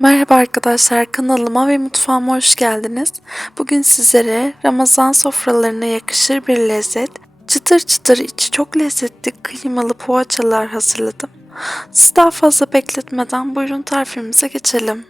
Merhaba arkadaşlar kanalıma ve mutfağıma hoş geldiniz. Bugün sizlere Ramazan sofralarına yakışır bir lezzet, çıtır çıtır içi çok lezzetli kıymalı poğaçalar hazırladım. Siz daha fazla bekletmeden buyurun tarifimize geçelim.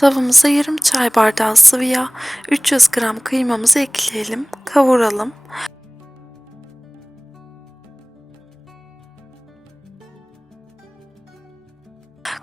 Tavamıza yarım çay bardağı sıvı yağ, 300 gram kıymamızı ekleyelim, kavuralım.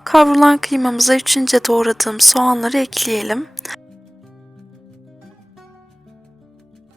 Kavrulan kıymamıza üçünce doğradığım soğanları ekleyelim.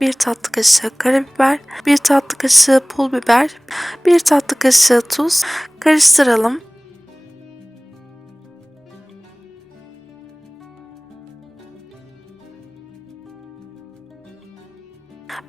Bir tatlı kaşığı karabiber, bir tatlı kaşığı pul biber, bir tatlı kaşığı tuz karıştıralım.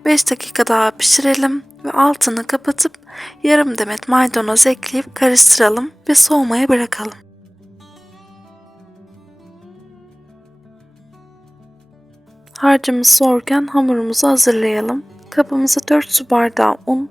5 dakika daha pişirelim ve altını kapatıp yarım demet maydanoz ekleyip karıştıralım ve soğumaya bırakalım. Harcımız soğurken hamurumuzu hazırlayalım. Kabımıza 4 su bardağı un,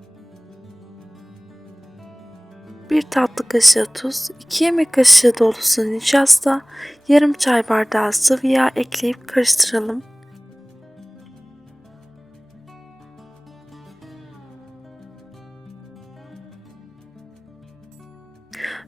1 tatlı kaşığı tuz, 2 yemek kaşığı dolusu nişasta, yarım çay bardağı sıvı yağ ekleyip karıştıralım.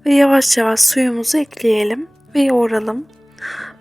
Ve yavaş yavaş suyumuzu ekleyelim ve yoğuralım.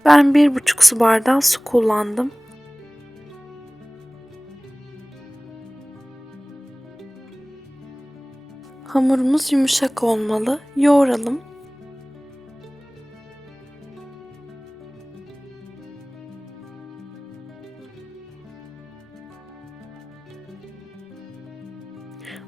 Ben bir buçuk su bardağı su kullandım. Hamurumuz yumuşak olmalı. Yoğuralım.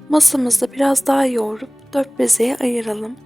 Masamızda biraz daha yoğurup dört bezeye ayıralım.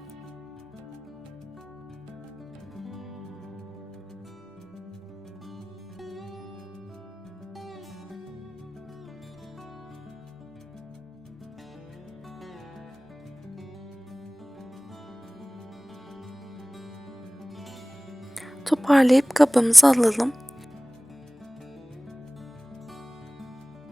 Toparlayıp kabımıza alalım.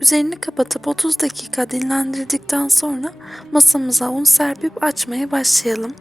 Üzerini kapatıp 30 dakika dinlendirdikten sonra masamıza un serpip açmaya başlayalım.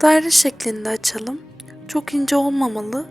Daire şeklinde açalım. Çok ince olmamalı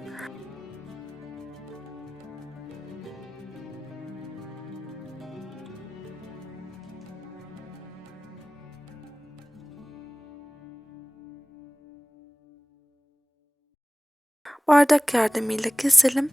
bardak yardımıyla keselim.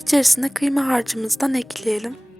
İçerisine kıyma harcımızdan ekleyelim.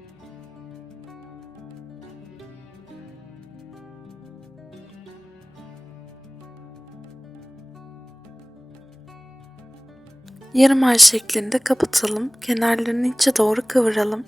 Yarım ay şeklinde kapatalım. Kenarlarını içe doğru kıvıralım.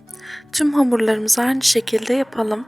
Tüm hamurlarımızı aynı şekilde yapalım.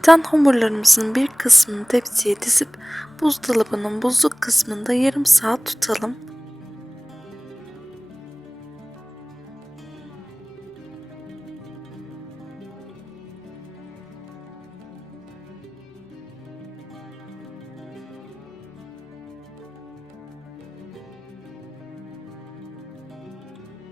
Biten hamurlarımızın bir kısmını tepsiye dizip buzdolabının buzluk kısmında yarım saat tutalım.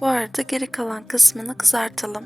Bu arada geri kalan kısmını kızartalım.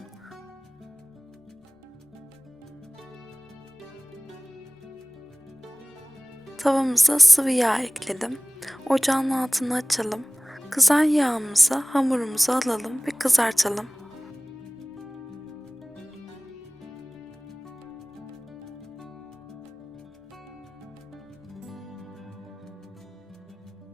Tavamıza sıvı yağ ekledim. Ocağın altını açalım. Kızan yağımıza hamurumuzu alalım ve kızartalım.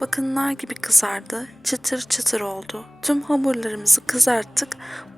Bakın nar gibi kızardı. Çıtır çıtır oldu. Tüm hamurlarımızı kızarttık.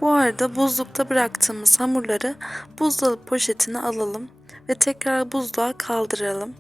Bu arada buzlukta bıraktığımız hamurları buzdolabı poşetine alalım ve tekrar buzluğa kaldıralım.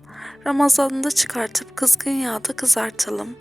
Ramazan'da çıkartıp kızgın yağda kızartalım.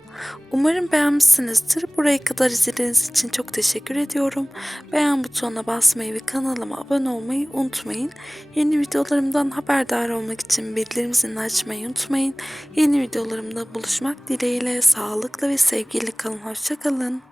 Umarım beğenmişsinizdir. Buraya kadar izlediğiniz için çok teşekkür ediyorum. Beğen butonuna basmayı ve kanalıma abone olmayı unutmayın. Yeni videolarımdan haberdar olmak için bildirim zilini açmayı unutmayın. Yeni videolarımda buluşmak dileğiyle sağlıklı ve sevgiyle kalın. Hoşçakalın.